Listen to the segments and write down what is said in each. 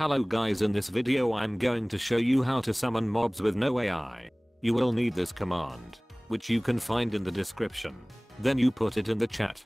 Hello guys in this video I'm going to show you how to summon mobs with no AI. You will need this command, which you can find in the description. Then you put it in the chat.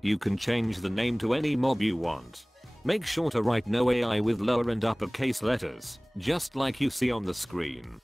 You can change the name to any mob you want. Make sure to write no AI with lower and uppercase letters, just like you see on the screen.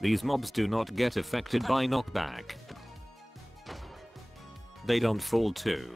These mobs do not get affected by knockback. They don't fall too.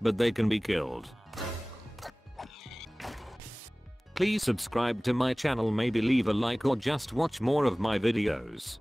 But they can be killed. Please subscribe to my channel maybe leave a like or just watch more of my videos.